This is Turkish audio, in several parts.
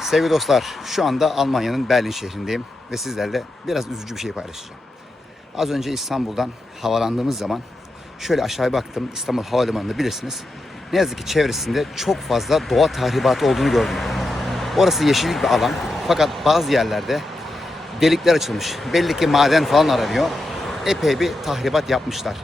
Sevgili dostlar, şu anda Almanya'nın Berlin şehrindeyim ve sizlerle biraz üzücü bir şey paylaşacağım. Az önce İstanbul'dan havalandığımız zaman şöyle aşağıya baktım. İstanbul Havalimanı'nı bilirsiniz. Ne yazık ki çevresinde çok fazla doğa tahribatı olduğunu gördüm. Orası yeşillik bir alan fakat bazı yerlerde delikler açılmış. Belli ki maden falan aranıyor. Epey bir tahribat yapmışlar.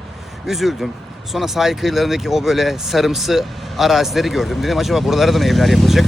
Üzüldüm. Sonra sahil kıyılarındaki o böyle sarımsı arazileri gördüm. Dedim acaba buralara da mı evler yapılacak?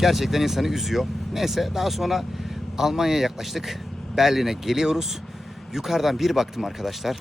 Gerçekten insanı üzüyor. Neyse daha sonra Almanya'ya yaklaştık. Berlin'e geliyoruz. Yukarıdan bir baktım arkadaşlar.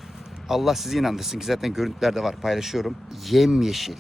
Allah sizi inandırsın ki zaten görüntülerde var paylaşıyorum. Yemyeşil.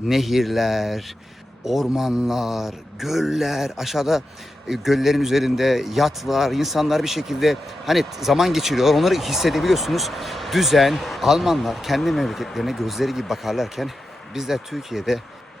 Nehirler, ormanlar, göller, aşağıda e, göllerin üzerinde yatlar, insanlar bir şekilde hani zaman geçiriyorlar. Onları hissedebiliyorsunuz. Düzen, Almanlar kendi memleketlerine gözleri gibi bakarlarken bizler Türkiye'de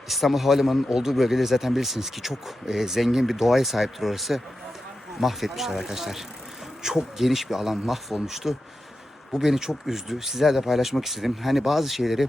İstanbul Havalimanı'nın olduğu bölgeleri zaten bilirsiniz ki çok e, zengin bir doğaya sahiptir orası. Mahvetmişler arkadaşlar. Çok geniş bir alan mahvolmuştu. Bu beni çok üzdü. Sizlerle paylaşmak istedim. Hani bazı şeyleri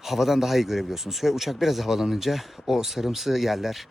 havadan daha iyi görebiliyorsunuz. Şöyle uçak biraz havalanınca o sarımsı yerler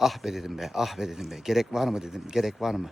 ah be dedim be ah be dedim be gerek var mı dedim gerek var mı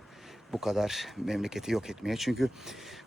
bu kadar memleketi yok etmeye. Çünkü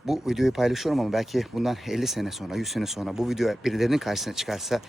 bu videoyu paylaşıyorum ama belki bundan 50 sene sonra 100 sene sonra bu video birilerinin karşısına çıkarsa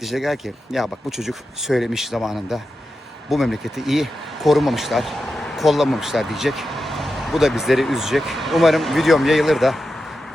diyecekler ki ya bak bu çocuk söylemiş zamanında bu memleketi iyi korumamışlar kollamamışlar diyecek. Bu da bizleri üzecek. Umarım videom yayılır da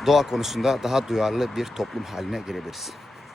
doğa konusunda daha duyarlı bir toplum haline gelebiliriz.